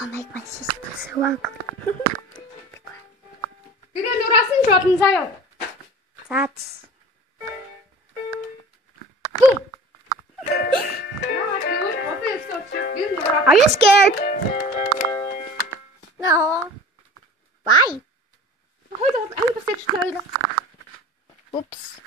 I'll make my sister so uncomfortable. You're doing dropping, Zayo. That's. Boom! Are you scared? No. Why? Oops.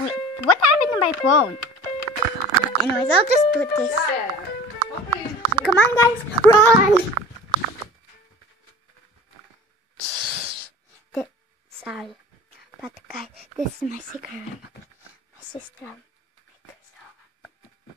Wait, what happened to my phone? Anyways, I'll just put this run! Th- sorry, but guys, this is my secret room. My sister. will make us all-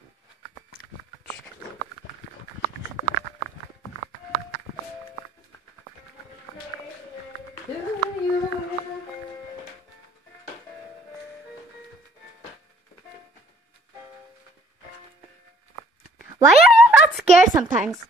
Do you Why are you not scared sometimes?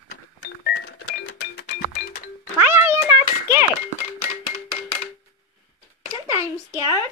Sometimes scared.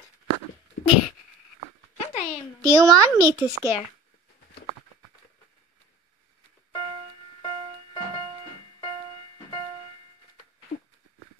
Do you want me to scare?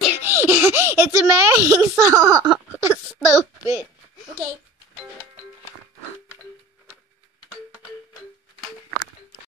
it's a marrying song. Stupid.